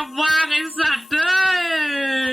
จะวางไอ้สัตว์เอ้ย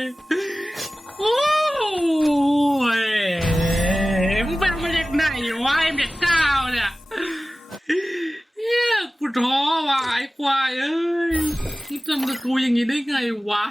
โอ้ยมึงเป็นมาจากไหนวะไอ้เด็กเก้าเนี่ยเฮียกูท้อว่ะไอ้ควายเอ้ยมึงทำกับกูอย่างนี้ได้ไงวะ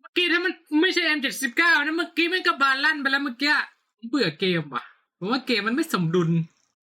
เมื่อกี้ถ้ามันไม่ใช่ M79 นะเมื่อกี้มันก็บาลั่นไปแล้วเมื่อกี้ผมเบื่อเกมว่ะผมว่าเกมมันไม่สมดุล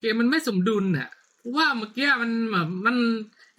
เกมมันไม่สมดุลอะเพราะว่าเมื่อกี้มันแบบมัน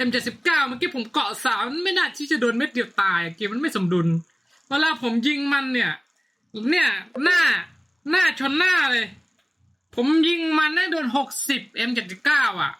M79 เมื่อกี้ผมเกาะสามมันไม่น่าที่จะโดนเม็ดเดียวตายเกมมันไม่สมดุล เวลาผมยิงมันเนี่ย เนี่ยหน้าหน้าชนหน้าเลย ผมยิงมันได้โดนหกสิบ M79 อะ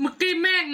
เมื่อกี้แม่ง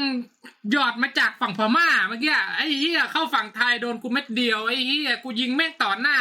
หยอดมาจากฝั่งพม่าเมื่อกี้ไอ้เหี้ยเข้าฝั่งไทยโดนกูเม็ดเดียวไอ้เหี้ยกูยิงแม่งต่อหน้า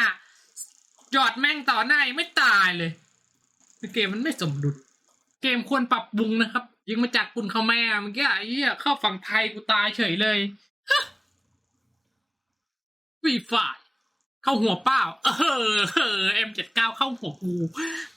หยอดแม่งต่อหน้าไม่ตายเลยเกมมันไม่สมดุลเกมควรปรับปรุงนะครับ ยิงมาจากคุณเขาแม่เมื่อกี้ไอ้เหี้ยเข้าฝั่งไทยกูตายเฉยเลยฮะวีฝ่ายเข้าหัวเป้าเออเออเอ็มเจ็ดเก้าเข้าหัวกู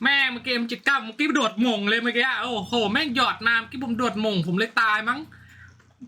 แม่เมื่อกี้เอ็มเจ็ดเก้าเมื่อกี้โดดมงเลยเมื่อกี้โอ้โหแม่งหยอดมาเมื่อกี้ผมโดดมงผมเลยตายมั้ง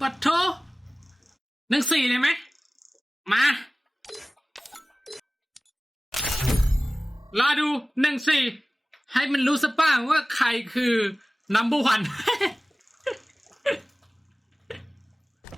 บัตโทหนึ่งสี่เลยไหมมารอดูหนึ่งสี่ให้มันรู้สักบ้างว่าใครคือ number one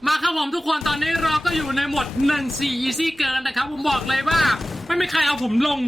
มาครับผมทุกคนตอนนี้เราก็อยู่ในหมดหนึ่งสี่ easy เกินนะครับ ผมบอกเลยว่า ไม่มีใครเอาผมลง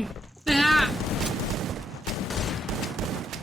นะฮะ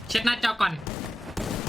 เช็ดหน้าจอก่อน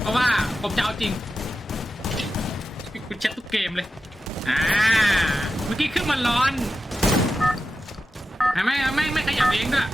เพราะว่าผมจะเอาจริงกูเช็ดทุกเกมเลย อ่า เมื่อกี้เครื่องมันร้อนเห็นไหมไม่ไม่ขยับเองด้วย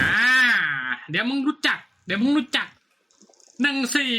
อ่า เดี๋ยวมึงรู้จัก เดี๋ยวมึงรู้จัก หนึ่งสี่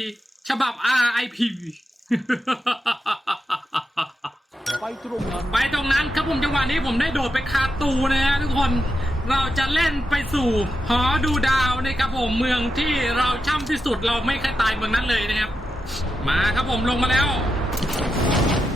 ฉบับ RIP ไปตรงนั้นไปตรงนั้นครับผมจังหวะนี้ผมได้โดดไปคาตูนะฮะทุกคนเราจะเล่นไปสู่หอดูดาวนะครับผมเมืองที่เราช่ำที่สุดเราไม่เคยตายเมืองนั้นเลยนะครับ มาครับผมลงมาแล้ว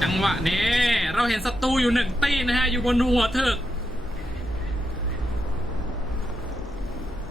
จังหวะนี้เราเห็นศัตรูอยู่หนึ่งตีนะฮะอยู่บนหัวเถิก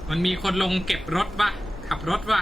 มันมีคนลงเก็บรถวะขับรถวะ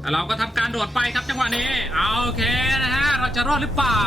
แต่เราก็ทำการโดดไปครับจังหวะนี้ เอาโอเคนะฮะ เราจะรอดหรือเปล่า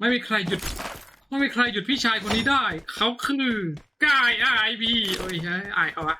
ไม่มีใครหยุด ไม่มีใครหยุดพี่ชายคนนี้ได้ เขาคือกายไอบีโอ้ยใช่ไอเขาวะ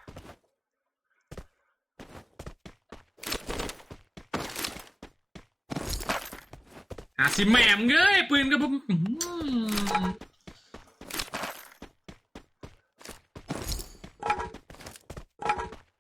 หาสิแหม่มเงยปืนกับผม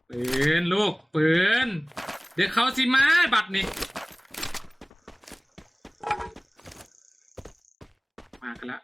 ปืนลูกปืนเดี๋ยวเขาสิมาบัตรนี่ มากันแล้ว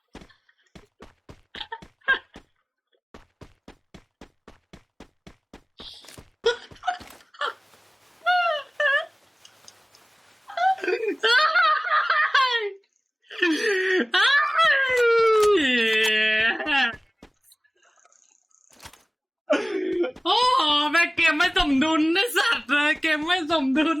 โอ้โหแม่งเกม ไม่สมดุลนะสัตว์เลยเกมไม่สมดุล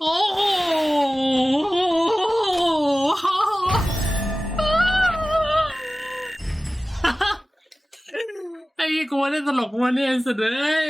โอ้โหไอ้กูว่าได้ตลกวันนี้สุดเลย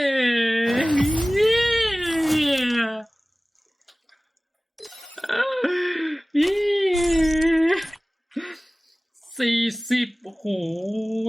สี่สิบโอ้โห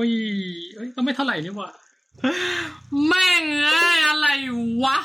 ยเอ้ยก็ไม่เท่าไหร่นี่หว่า แม่งเอ้ยอะไรวะ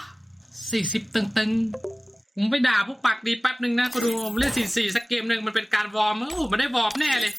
สี่สิบตึงๆผมไปด่าพวกปากดีแป๊บหนึ่งนะก็ดูผมเล่นสี่สี่สักเกมหนึ่งมันเป็นการวอร์มโอ้มันได้วอร์มแน่เลย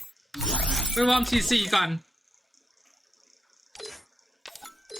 ไปวอร์มสี่สี่ก่อน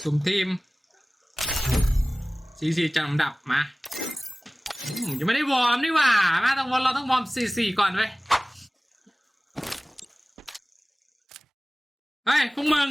สุ่มทีมสี่สี่จัดลำดับมายังไม่ได้วอร์มนี่หว่า มาต้องวอร์มเราต้องวอร์มสี่สี่ก่อนเว้ยเฮ้ยพวกมึง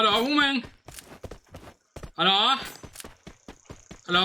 ฮัลโหลพวกมึงฮัลโหลฮัลโหล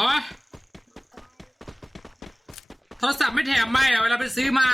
โทรศัพท์ไม่แถมไม่อะเวลาไปซื้อมา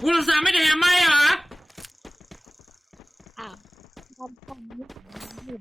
โทรศัพท์ไม่แถมไม่เหรออ้าวทำทำนี่หนึ่ง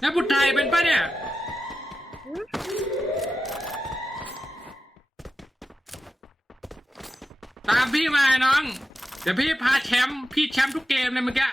แล้วบุตรไทยเป็นปะเนี่ยตามพี่มาน้องเดี๋ยวพี่พาแชมป์พี่แชมป์ทุกเกมเลยเมื่อกี้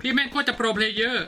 พี่แม่งโคตรจะโปรเพลเยอร์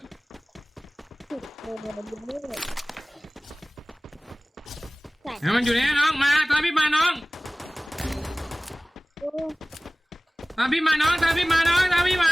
สุดโอ้โหยังไม่เลยเดี๋ยวมันอยู่นี่น้องมาตามพี่มาน้องตามพี่มาน้องตามพี่มาน้องตามพี่มา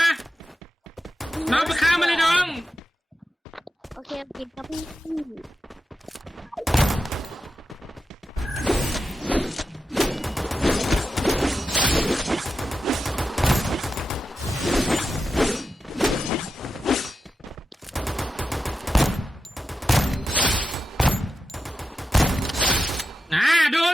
น้องไปข้ามมาเลยน้อง โอเคกินครับพี่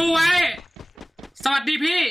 ดูไว้ สวัสดีพี่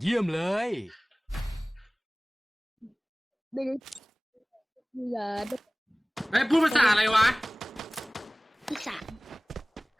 เยี่ยมเลย ไม่ได้เหลือเฮ้ยพูดภาษาอะไรวะที่สาม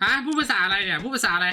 ฮะพูดภาษาอะไรเนี่ยพูดภาษาอะไร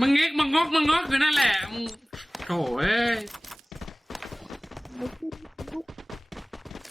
มึงเงกมึงงกมึงงกอยู่นั่นแหละมึงโถ่เอ้ย ไม่ขึ้น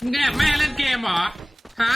มึงแอบแม่เล่นเกมเหรอ ฮะ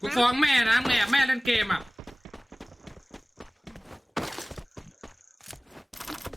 กูฟ้องแม่นะมึงแอบแม่เล่นเกมอะ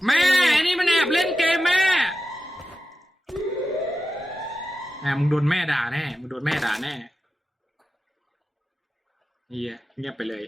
แม่ไอ้นี่มันแอบเล่นเกมแม่แม่มึงโดนแม่ด่าแน่ มึงโดนแม่ด่าแน่เฮียเงียบไปเลย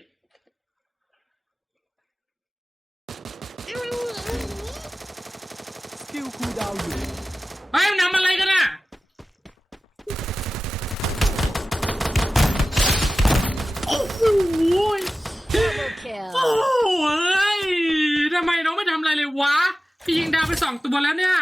สกิลคูลดาวน์อยู่ เฮ้ยมันทำอะไรกันอะ โอ้โหยโอ้โหเอ้ยทำไมน้องไม่ทำอะไรเลยวะ พี่ยิงดาวไปสองตัวแล้วเนี่ย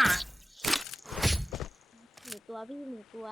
หนึ่งตัวพี่หนึ่งตัว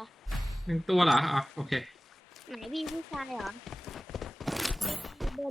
หนึ่งตัวเหรออ๋อโอเคไหนพี่ผู้ชายเหรอ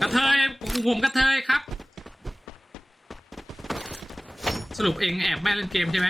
กระเทยผมกระเทยครับ สรุปเองแอบแม่เล่นเกมใช่ไหม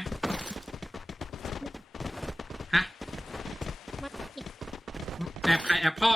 ฮะมันติดแอบใครแอบพ่อ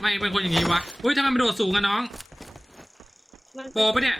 ไม่เป็นคนอย่างนี้วะอุ้ยทำไมมันโดดสูงอะน้องมัน โปรปะเนี่ย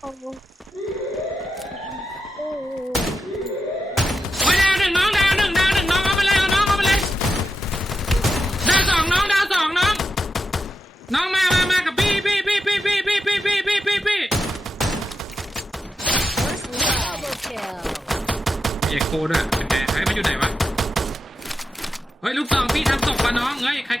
โอ้โห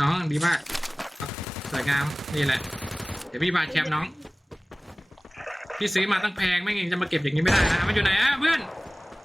น้องดีมากสวยงามนี่แหละ เดี๋ยวพี่บาแชมน้องพี่ซื้อมาตั้งแพงไม่งั้นจะมาเก็บอย่างนี้ไม่ได้นะมันอยู่ไหนอะเพื่อน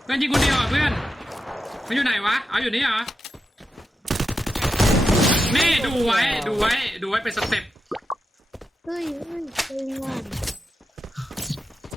เพื่อนยิงคนเดียวอะเพื่อนมันอยู่ไหนวะเอาอยู่นี่เหรอนี่ดูไว้ดูไว้ดูไว้เป็นสเต็ปเฮ้ยเฮ้ยเฮ้ยวัน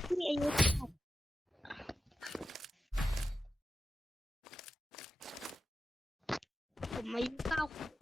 พี่อายุเท่าไหร่ผมอายุเก้าขวบ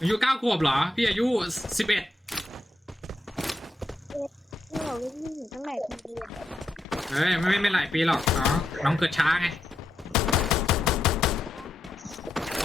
อายุเก้าขวบเหรอ พี่อายุสิบเอ็ดพี่บอกว่าพี่หนูตั้งแต่ปีเรียนเฮ้ยไม่ไม่ไม่หลายปีหรอกน้องน้องเกิดช้าไง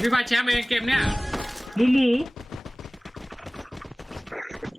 พี่บาแชมป์เองเกมเนี้ยหมูหมู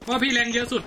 เพราะว่าพี่แรงเยอะสุด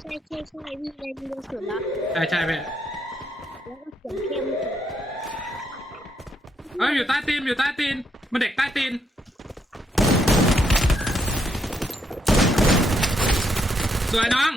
ใช่ใช่ใช่พี่เรียนเรียนสุดแล้วใช่ใช่ไปแล้วก็เสียงเข้ม เอ้ยอยู่ใต้ตีนอยู่ใต้ตีนมาเด็กใต้ตีนสวยน้อง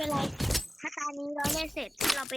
เป็นไร ถ้าตอนนี้เราไล่เสร็จเราไป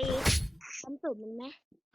ซ้ำสูตรมันไหม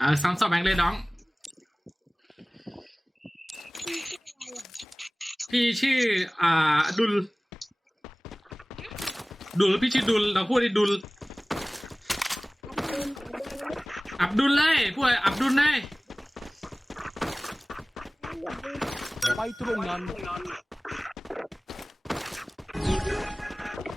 อ่าซ้ำสอบแบงค์เลยน้อง พี่ชื่อ อ่า ดุล ดุลพี่ชื่อดุลเราพูดได้ดุล อับดุลเลยพูดเลยอับดุลเลย ไปตรงนั้น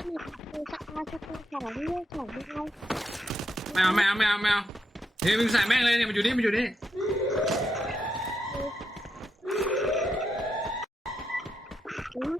เบอร์หนึ่งคือสอาสกูของเรื่องของเราไม่เอาไม่เอาไม่เอาไม่เอาเฮ้ยมึงใส่แม่งเลยเนี่ยมันอยู่นี่มันอยู่นี่ อืม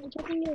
มันชอบอยู่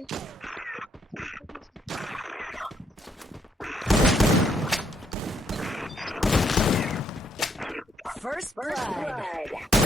First blood.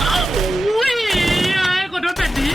เอ้าอุ้ยไอ้กดโดนแปดที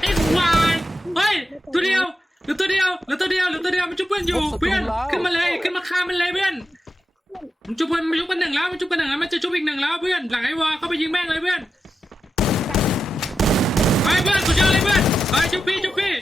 ไอ้ควายเฮ้ยตัวเดียวเหลือตัวเดียวเหลือตัวเดียวเหลือตัวเดียวมันจุบเพื่อนอยู่เพื่อนขึ้นมาเลยขึ้นมาฆ่ามันเลยเพื่อนมันจุบเพื่อนมันจุบกันหนึ่งแล้วมันจุบกันหนึ่งแล้วมันจะจุบอีกหนึ่งแล้วเพื่อนหลังไอ้วอเข้าไปยิงแม่งเลยเพื่อนไปเพื่อนสุดยอดเลยเพื่อนไปจุบพี่จุบพี่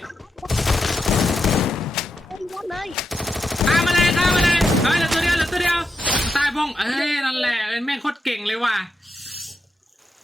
เอ้ยวัดเลย ฆ่ามาเลยฆ่ามาเลยเฮ้ยเหลือตัวเดียวเหลือตัวเดียว ตายบงเอ้ยนั่นแหละเอ้ยแม่งโคตรเก่งเลยว่ะ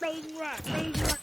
เต็งว่ะเต็งว่ะ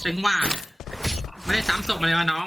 เจ๋งว่ะไม่ได้ซ้ำศพมาเลยวะน้อง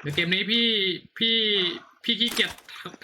เดี๋ยวเกมนี้พี่พี่พี่ขี้เกียจ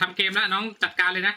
ทำเกมแล้วน้องจัดการเลยนะ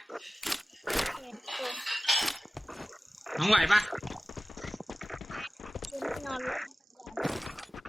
น้องไหวปะ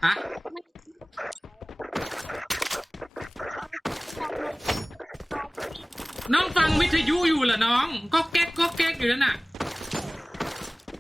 ฮะ น้องฟังวิทยุอยู่เหรอน้อง ก็แก๊กก็แก๊กอยู่นั่นน่ะ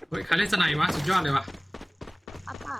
เฮ้ยใครเล่นสไนวะ สุดยอดเลยวะอาปะ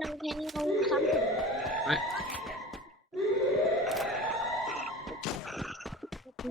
นังเพนเราซ้ำถึงเฮ้ย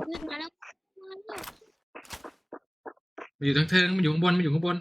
ขึ้นมาแล้วมาแล้วมันอยู่ทั้งเทิงมันอยู่ข้างบนมันอยู่ข้างบน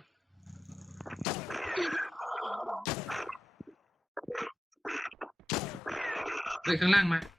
เฮ้ยข้างล่างมาข้าง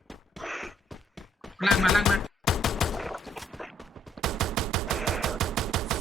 ล่างมาล่างมา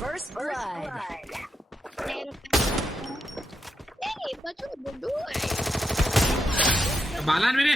First blood. เร็วเอ๊ะมาช่วยบุญด้วยกลับบ้านลั่นไปดิ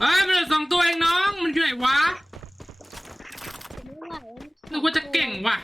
เฮ้ยมันเหลือสองตัวเองน้อง มันอยู่ไหนวะ ไม่ไหว นึกว่าจะเก่งว่ะ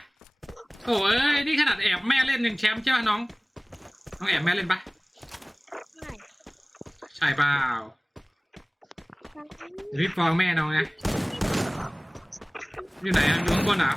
โอ้เอ้ยนี่ขนาดแอบแม่เล่นยังแชมป์ใช่ป่ะน้อง น้องแอบแม่เล่นปะไม่ใช่เปล่าเดี๋ยวพี่ฟ้องแม่น้องนะ อยู่ไหนอะอยู่ข้างบนเหรอะ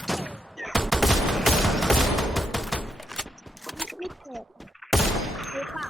ไม่เจ็บหรือเปล่า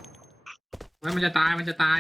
ไว้มันจะตายมันจะตาย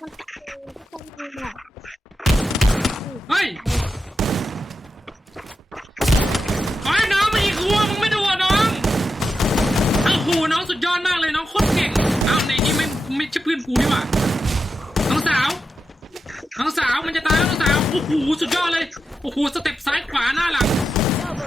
มันตายต้องดูอะเฮ้ยไอ้ยน้องมันอีกหัวมึงไม่ดูอะน้องโอ้โห น้องสุดยอดมากเลยน้องโคตรเก่งเอ้าในนี้ไม่ไม่ใช่เพื่อนกูนี่หว่าน้องสาวน้องสาวมันจะตายแล้วน้องสาวโอ้โหสุดยอดเลยโอ้โหสเต็ปซ้ายขวาหน้าหลัง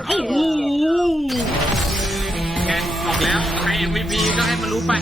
โอ้โหแกบอกแล้วใคร MVP ก็ให้มันรู้ไป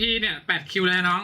พี่เนี่ยแปดคิวเลยน้อง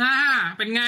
อ่าเป็นไง